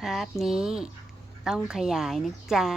ภาพนี้ต้องขยายนะจ๊ะ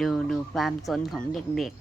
ดูดูความสนของเด็ก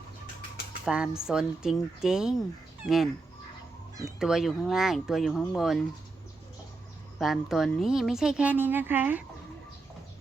ๆ ความสนจริงๆ เนี่ยอีกตัวอยู่ข้างล่างอีกตัวอยู่ข้างบน ความตนนี่ไม่ใช่แค่นี้นะคะ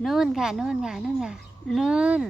นู่นค่ะนู่นค่ะนู่นค่ะนู่น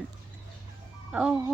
โอ้โห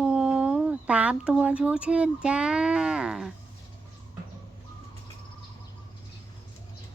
สามตัวชูชื่นจ้า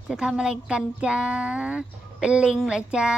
จะทำอะไรกันจ้า เป็นลิงเหรอจ้า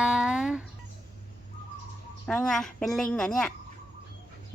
ว่าไง เป็นลิงเหรอเนี่ย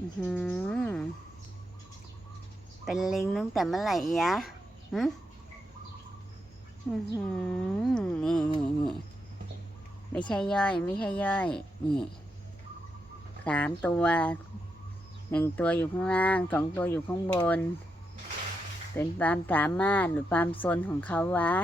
อือเป็นลิงตั้งแต่เมื่อไหร่ยะอื้อหือนี่นี่นี่ไม่ใช่ย่อย ไม่ใช่ย่อย นี่สามตัว หนึ่งตัวอยู่ข้างล่าง สองตัวอยู่ข้างบน เป็นความสามารถหรือความซนของเขาวะ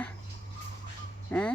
ฮะ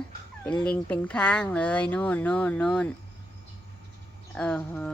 เป็นลิงเป็นข้างเลยนู่นนู่นนู่นเออเหอ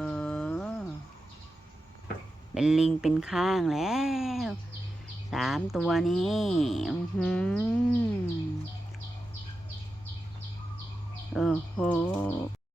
เป็นลิงเป็นข้างแล้วสามตัวนี้อือหือโอ้โห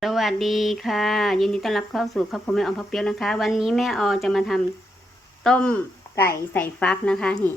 สวัสดีค่ะ ยินดีต้อนรับเข้าสู่ครอบครัวแม่ออมพักเปียกนะคะ วันนี้แม่ออจะมาทำต้มไก่ใส่ฟักนะคะนี่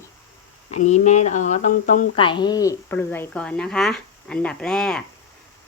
อันนี้แม่ออต้องต้มไก่ให้เปลือยก่อนนะคะ อันดับแรก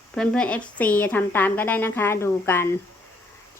เพื่อนเพื่อน FC จะทำตามก็ได้นะคะ ดูกัน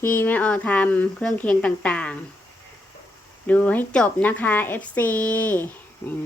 ที่แม่ออทำเครื่องเคียงต่างๆ ดูให้จบนะคะ FC นี่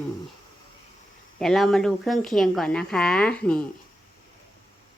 เดี๋ยวเรามาดูเครื่องเคียงก่อนนะคะ นี่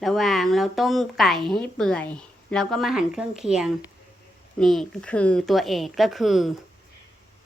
ระหว่างเราต้มไก่ให้เปื่อย เราก็มาหั่นเครื่องเคียง นี่ก็คือตัวเอกก็คือ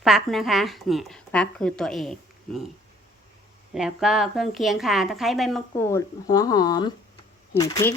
ฟักนะคะ เนี่ย ฟักคือตัวเอก นี่ แล้วก็เครื่องเคียงค่ะตะไคร้ใบมะกรูด หัวหอมนี่พริก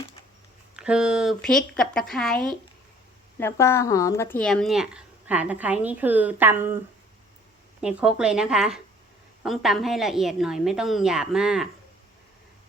คือพริกกับตะไคร้แล้วก็หอมกระเทียมเนี่ยค่ะตะไคร้นี่คือตำในครกเลยนะคะ ต้องตำให้ละเอียดหน่อยไม่ต้องหยาบมาก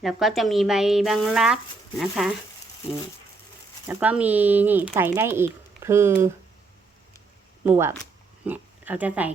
แล้วก็จะมีใบบางรักนะคะนี่แล้วก็มีนี่ใส่ได้อีกคือบวบเนี่ยเราจะใส่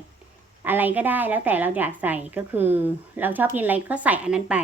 อะไรก็ได้แล้วแต่เราอยากใส่ก็คือ เราชอบกินอะไรก็ใส่อันนั้นไป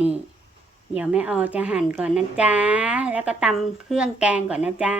นี่ เดี๋ยวแม่ออจะหั่นก่อนนะจ๊ะ แล้วก็ตำเครื่องแกงก่อนนะจ๊ะ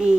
นี่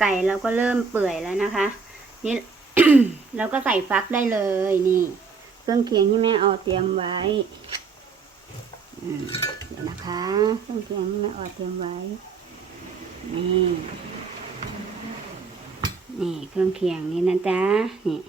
ไก่เราก็เริ่มเปื่อยแล้วนะคะ นี่เราก็ใส่ฟักได้เลยนี่ เครื่องเคียงที่แม่ออเตรียมไว้เดี๋ยวนะคะ เครื่องเคียงที่แม่ออเตรียมไว้นี่ นี่เครื่องเคียงนี่นะจ๊ะนี่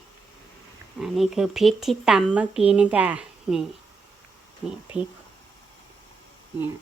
อันนี้คือพริกที่ตำเมื่อกี้นี่จ้ะนี่นี่พริกเนี่ย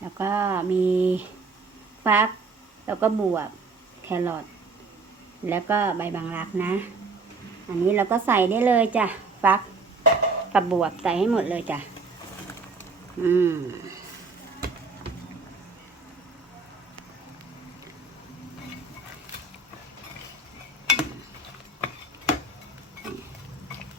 แล้วก็มีฟัก แล้วก็บวบแครอทแล้วก็ใบบางรักนะ อันนี้เราก็ใส่ได้เลยจ้ะฟักกับบวบใส่ให้หมดเลยจ้ะอืม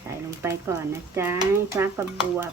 ใส่ลงไป ก่อนนะจ๊ะฟักกับบวบ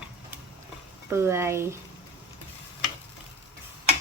เปื่อย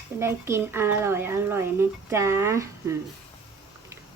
จะได้กินอร่อยอร่อยนะจ๊ะอืม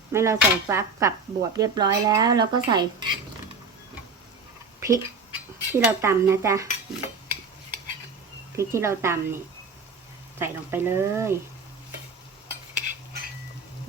เมื่อเราใส่ฟักกับบวบเรียบร้อยแล้ว เราก็ใส่พริกที่เราตำนะจ๊ะพริกที่เราตำนี่ ใส่ลงไปเลย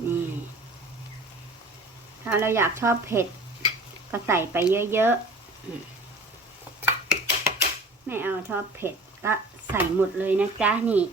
นี่ถ้าเราอยากชอบเผ็ด ก็ใส่ไปเยอะๆ ไม่เอาชอบเผ็ดก็ใส่หมดเลยนะจ๊ะนี่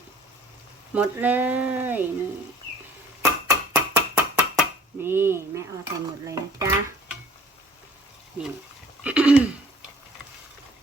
หมดเลยนี่นี่แม่เอาใส่หมดเลยนะจ๊ะนี่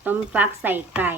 ต้มฟักใส่ไก่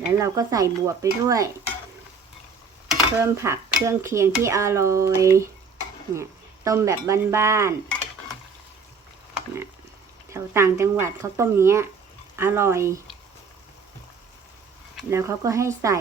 แล้วเราก็ใส่บวบไปด้วย เพิ่มผักเครื่องเคียงที่อร่อยเนี่ยต้มแบบบ้านๆ แถวต่างจังหวัดเขาต้มเนี้ย อร่อย แล้วเขาก็ให้ใส่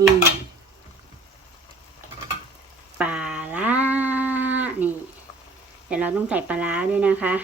นี่ ปลาล่านี่ เดี๋ยวเราต้องใส่ปลาร้าด้วยนะคะ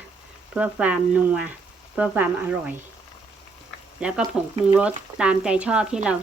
เพื่อความนัว เพื่อความอร่อย แล้วก็ผงปรุงรสตามใจชอบที่เรา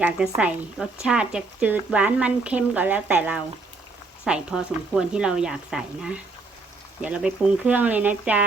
อยากจะใส่รสชาติจะจืดหวานมันเค็มก็แล้วแต่เราใส่พอสมควรที่เราอยากใส่นะ เดี๋ยวเราไปปรุงเครื่องเลยนะจ๊ะ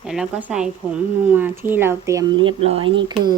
เดี๋ยวเราก็ใส่ผงนัวที่เราเตรียมเรียบร้อยนี่คือ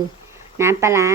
น้ำปลา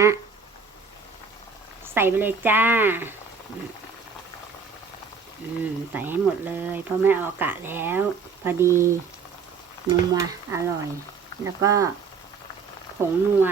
ใส่ไปเลยจ้า อืม ใส่ให้หมดเลย เพราะไม่เอากะแล้ว พอดีนัวอร่อย แล้วก็ผงนัว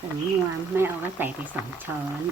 ผงนัวไม่เอาก็ใส่ไปสองช้อน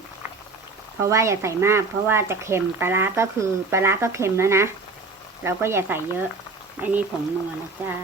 เพราะว่าอย่าใส่มาก เพราะว่าจะเค็มปลาร้าก็คือปลาร้าก็เค็มแล้วนะ เราก็อย่าใส่เยอะ อันนี้ผงนัวนะจ๊ะ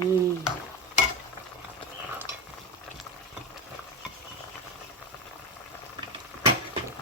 นี่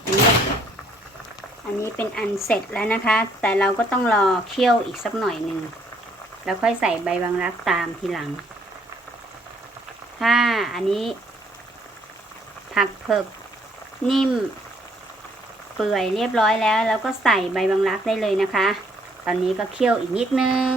นี้อันนี้ เป็นอันเสร็จแล้วนะคะ แต่เราก็ต้องรอเคี่ยวอีกสักหน่อยหนึ่งแล้วค่อยใส่ใบบางรักตามทีหลัง ถ้าอันนี้ ผักเผือกนิ่ม เปื่อยเรียบร้อยแล้ว แล้วก็ใส่ใบบางรักได้เลยนะคะ ตอนนี้ก็เคี่ยวอีกนิดนึง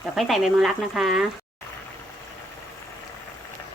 เดี๋ยวค่อยใส่ใบบางรักนะคะ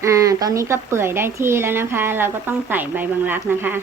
อ่า ตอนนี้ก็เปื่อยได้ที่แล้วนะคะ เราก็ต้องใส่ใบบางรักนะคะ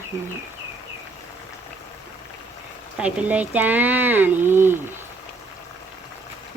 ใส่ไปเลยจ้า นี่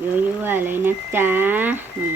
ยั่วๆเลยนะจ๊ะนี่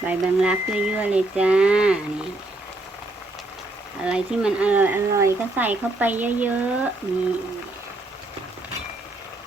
ใบบางรักยั่วๆเลยจ้า นี่ อะไรที่มันอร่อยอร่อยก็ใส่เข้าไปเยอะๆ นี่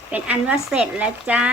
เป็นอันว่าเสร็จแล้วจ้า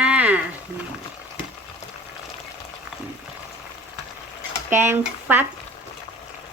แกงฟัก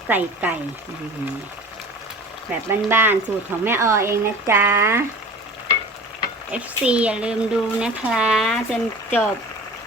ใส่ไก่ แบบบ้านๆ สูตรของแม่ออเองนะจ๊ะ FC อย่าลืมดูนะคะ จนจบ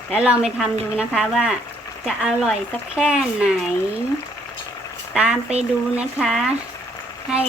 แล้วลองไปทำดูนะคะว่าจะอร่อยสักแค่ไหน ตามไปดูนะคะ ให้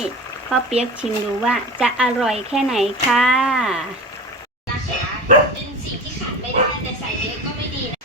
พ่อเปียกชิมดูว่าจะอร่อยแค่ไหนค่ะนะคะเป็นสิ่งที่ขาดไม่ได้แต่ใส่เยอะก็ไม่ดีนะ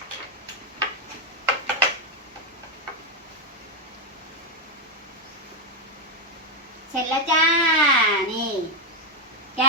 เสร็จแล้วจ้า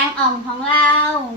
งอ่อมของเรา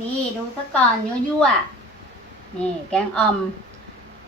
นี่ดูซะก่อนยั่วๆนี่ แกงอ่อม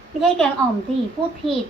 ไม่ใช่แกงอ่อมสิพูดผิด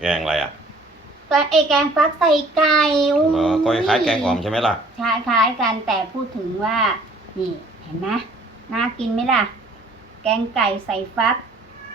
แกงอะไรอะแกงเอยแกงฟักใส่ไก่อุ้เออก็คล้ายๆแกงอ่อมใช่ไหมล่ะ คล้ายคล้ายๆกันแต่พูดถึงว่า นี่เห็นไหมน่ากินไหมล่ะ แกงไก่ใส่ฟัก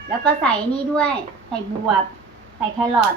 แล้วก็ใส่นี่ด้วย ใส่บวบ ใส่แครอท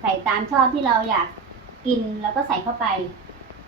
ใส่ตามชอบที่เราอยากกินแล้วก็ใส่เข้าไป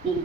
นี่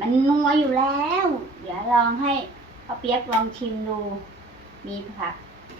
มันนัวอยู่แล้ว เดี๋ยวลองให้พ่อเปียกลองชิมดู มีผัก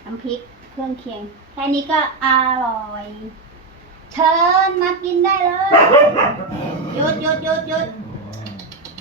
น้ำพริกเครื่องเคียง แค่นี้ก็อร่อย เชิญมากินได้เลยหยุดหยุดหยุดหยุด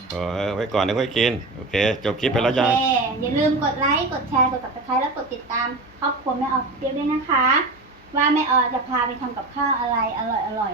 เออไว้ก่อนเดี๋ยวค่อยกิน โอเค จบคลิปไปแล้วยัง โอเคอย่าลืมกดไลค์ กดแชร์ กด subscribe แล้วกดติดตามครอบครัวแม่ออเปียกด้วยนะคะ ว่าแม่ออจะพาไปทำกับข้าวอะไรอร่อยอร่อย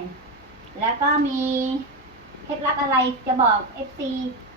แล้วก็มีเค ล็ดลับอะไรจะบอก FC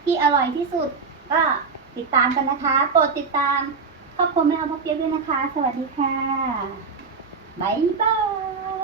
ที่อร่อยที่สุด ก็ติดตามกันนะคะ โปรดติดตามครอบครัวแม่อาพ่อเปียกด้วยนะคะ สวัสดีค่ะ บ๊ายบาย